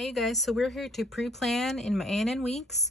Hey guys, so we're here to pre-plan in my ANN weeks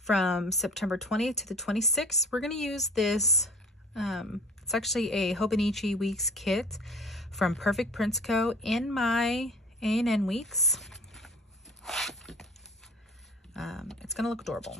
from September 20th to the 26th. We're going to use this, um, it's actually a Hobonichi Weeks kit from Perfect Prints Co. in my ANN weeks. Um, it's going to look adorable.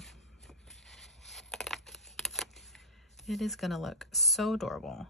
It is going to look so adorable.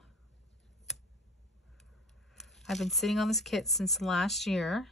I've been sitting on this kit since last year.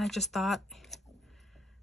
And I just thought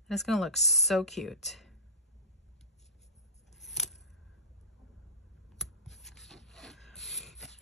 it's going to look so cute.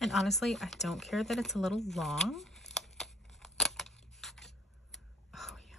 And honestly, I don't care that it's a little long. Oh, yeah.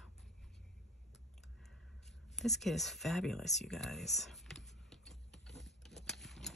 This kit is fabulous, you guys.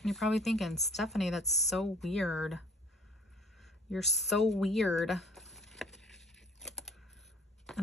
You're probably thinking, Stephanie, that's so weird. You're so weird.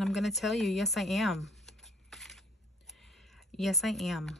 And I'm going to tell you, yes, I am. Yes, I am.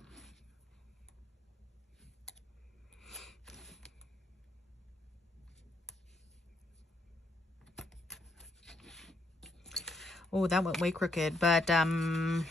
Oh, that went way crooked, but um,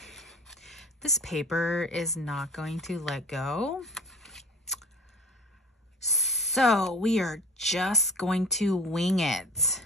this paper is not going to let go. So we are just going to wing it.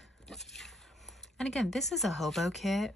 And again, this is a hobo kit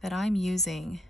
that I'm using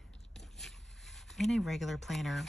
in a regular planner.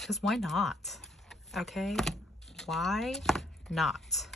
Because why not? Okay? Why not?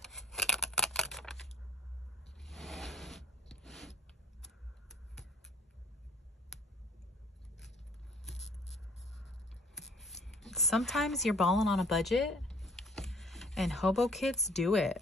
Sometimes you're balling on a budget and hobo kits do it.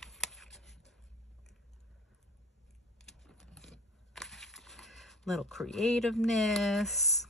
Little creativeness,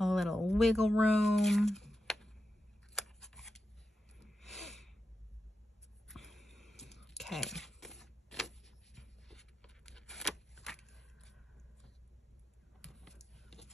a little wiggle room. Okay.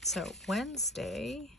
So Wednesday,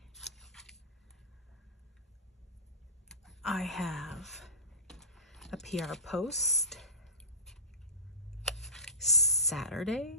I have a PR post. Saturday,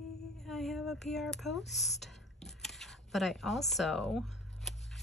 I have a PR post. But I also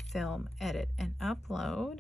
film, edit, and upload.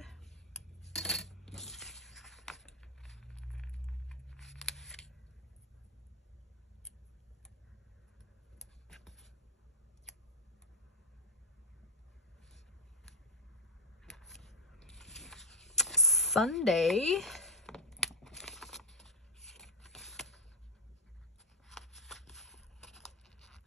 Sunday.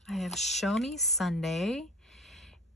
I have Show Me Sunday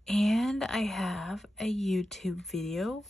and I have a YouTube video.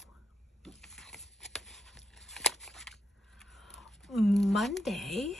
Monday,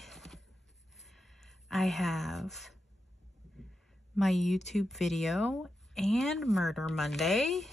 I have my YouTube video and Murder Monday.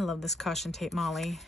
I love this caution tape Molly.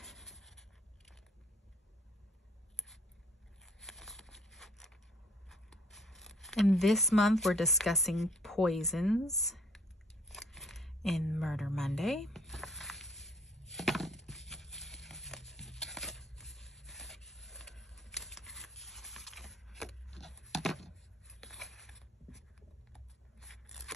And this month we're discussing poisons in Murder Monday.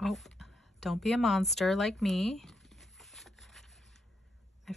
Oh, don't be a monster like me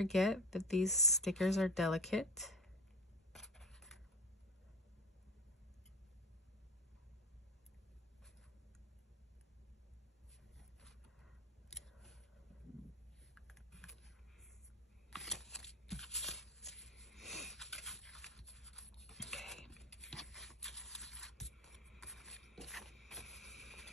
forget that these stickers are delicate.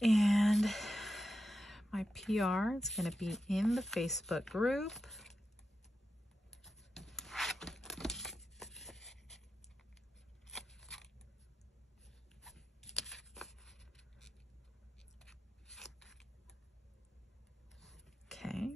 And my PR. is going to be in the Facebook group. Okay.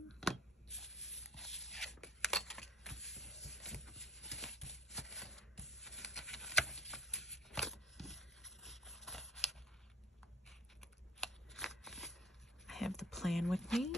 I have the with me.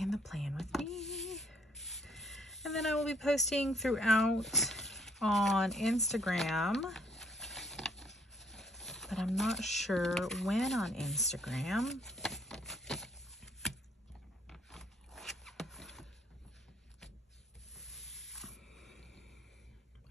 And the plan with me. And then I will be posting throughout on Instagram. But I'm not sure when on Instagram.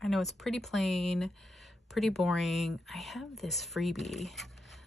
I know it's pretty plain, pretty boring. I have this freebie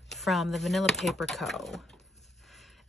from the Vanilla Paper Co.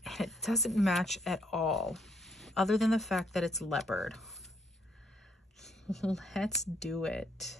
And it doesn't match at all, other than the fact that it's leopard. Let's do it.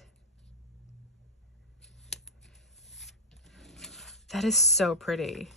That is so pretty.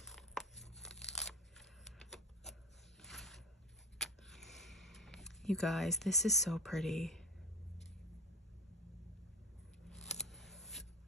You guys, this is so pretty.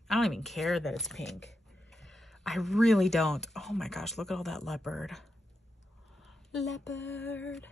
I don't even care that it's pink. I really don't. Oh my gosh, look at all that leopard. Leopard.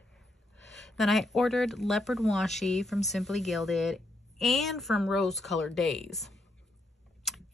Then I ordered leopard washi from Simply Gilded and from Rose Colored Daze.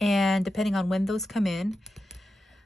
And depending on when those come in,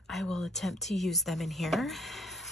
I will attempt to use them in here.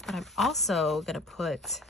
But I'm also going to put,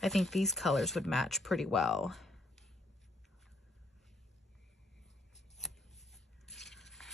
I think these colors would match pretty well.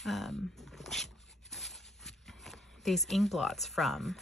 Um, these ink blots from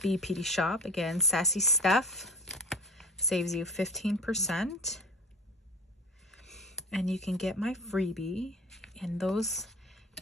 BEPD Shop. Again, Sassie Steph saves you 15%. And you can get my freebie. And those,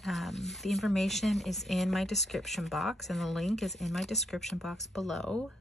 um, the information is in my description box. And the link is in my description box below.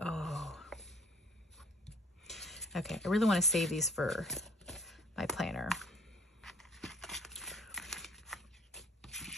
Oh. Okay, I really want to save these for my planner.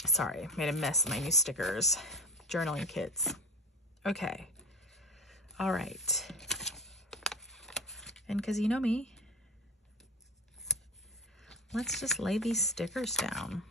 Sorry, made a mess of my new stickers. Journaling kits. Okay. All right. And because you know me, let's just lay these stickers down.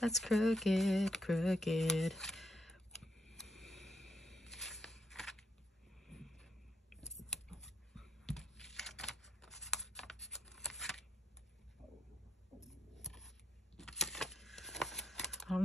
That's crooked, crooked.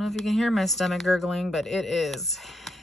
Know if you can hear my stomach gurgling, but it is,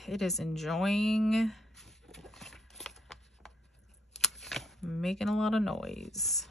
it is enjoying making a lot of noise.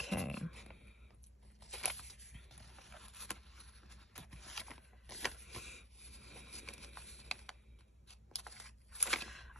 Okay.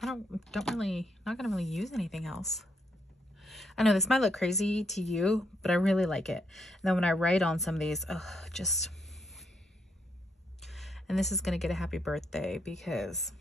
I don't, don't really, not gonna really use anything else. I know this might look crazy to you, but I really like it. And then when I write on some of these, oh, just, and this is going to get a happy birthday because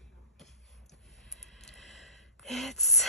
it's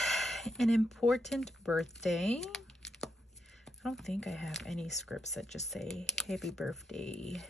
an important birthday. I don't think I have any scripts that just say happy birthday.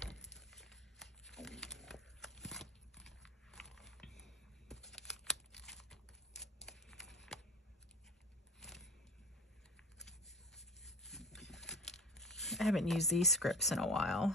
I haven't used these scripts in a while.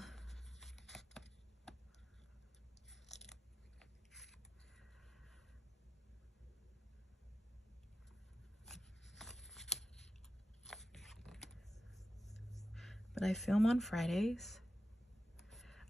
But I film on Fridays.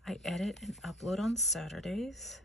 I edit and upload on Saturdays.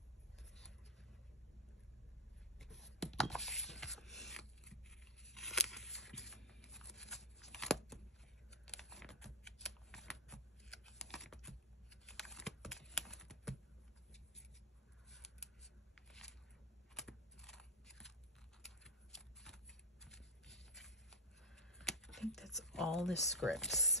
think that's all the scripts.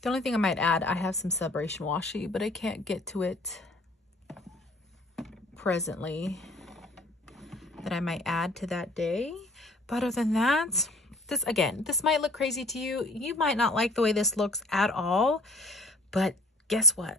The only thing I might add, I have some Celebration washi, but I can't get to it presently that I might add to that day. But other than that, this, again, this might look crazy to you. You might not like the way this looks at all, but guess what?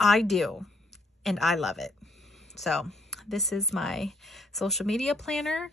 I do, and I love it. So this is my social media planner.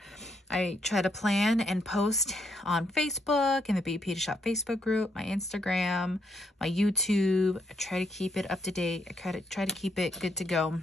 I try to plan and post on Facebook and the BEPD Shop Facebook group, my Instagram, my YouTube. I try to keep it up to date. I try to try to keep it good to go.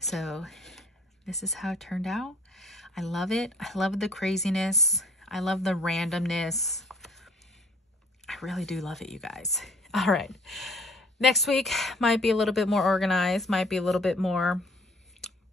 So this is how it turned out. I love it. I love the craziness. I love the randomness. I really do love it, you guys. All right. Next week might be a little bit more organized, might be a little bit more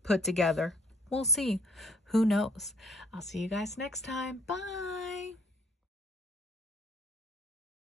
put together. We'll see. Who knows? I'll see you guys next time. Bye.